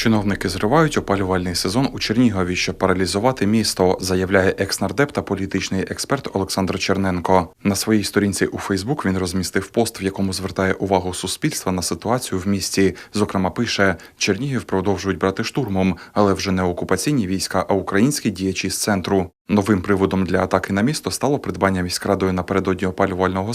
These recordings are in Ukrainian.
Чиновники зривають опалювальний сезон у Чернігові, щоб паралізувати місто, заявляє екс-нардеп та політичний експерт Олександр Черненко. На своїй сторінці у Фейсбук він розмістив пост, в якому звертає увагу суспільства на ситуацію в місті. Зокрема, пише: Чернігів продовжують брати штурмом, але вже не окупаційні війська, а українські діячі з центру. Новим приводом для атаки на місто стало придбання міськрадою напередодні опалювального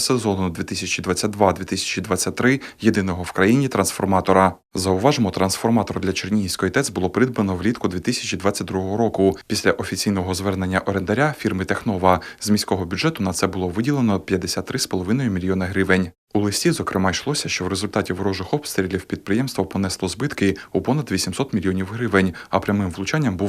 сезону 2022-2023 єдиного в країні трансформатора. Зауважимо, трансформатор для Чернігівської ТЕЦ було придбано влітку 2022 року. Після офіційного звернення орендаря фірми Технова з міського бюджету на це було виділено 53,5 мільйони гривень. У листі, зокрема, йшлося, що в результаті ворожих обстрілів підприємство понесло збитки у понад 800 мільйонів гривень, а прямим влучанням був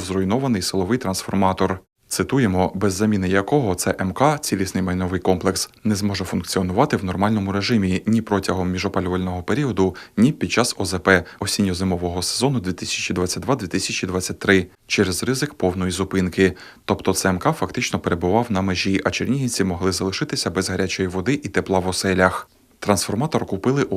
зруйнований силовий трансформатор. Цитуємо, без заміни якого це МК, цілісний майновий комплекс, не зможе функціонувати в нормальному режимі ні протягом міжопалювального періоду, ні під час ОЗП осінньо-зимового сезону 2022-2023 через ризик повної зупинки. Тобто ЦМК фактично перебував на межі, а чернігівці могли залишитися без гарячої води і тепла в оселях. Трансформатор купили у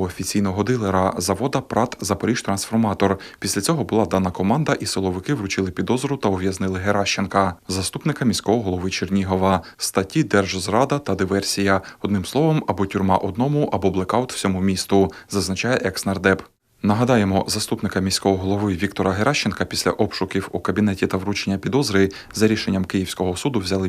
офіційного дилера завода Прат Запоріж Трансформатор. Після цього була дана команда, і силовики вручили підозру та ув'язнили Геращенка, заступника міського голови Чернігова, статті Держзрада та диверсія. Одним словом, або тюрма одному, або блекаут всьому місту, зазначає екс-нардеп. Нагадаємо, заступника міського голови Віктора Геращенка після обшуків у кабінеті та вручення підозри за рішенням Київського суду взяли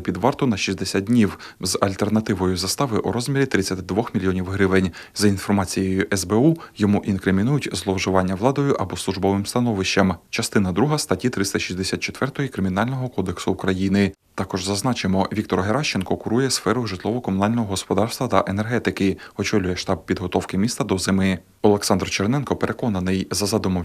під варту на 60 днів з альтернативою застави у розмірі 32 мільйонів гривень. За інформацією СБУ, йому інкримінують зловживання владою або службовим становищем. Частина 2 статті 364 Кримінального кодексу України. Також зазначимо, Віктор Геращенко курує сферу житлово-комунального господарства та енергетики, очолює штаб підготовки міста до зими. Олександр Черненко переконаний, за задумом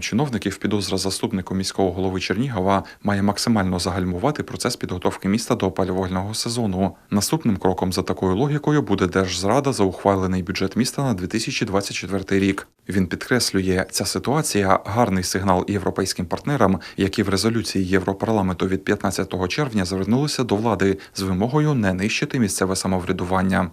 чиновників, підозра заступнику міського голови Чернігова має максимально загальмувати процес підготовки міста до опалювального сезону. Наступним кроком за такою логікою буде держзрада за ухвалений бюджет міста на 2024 рік. Він підкреслює, ця ситуація гарний сигнал європейським партнерам, які в резолюції Європарламенту від 15 червня звернулися до влади з вимогою не нищити місцеве самоврядування.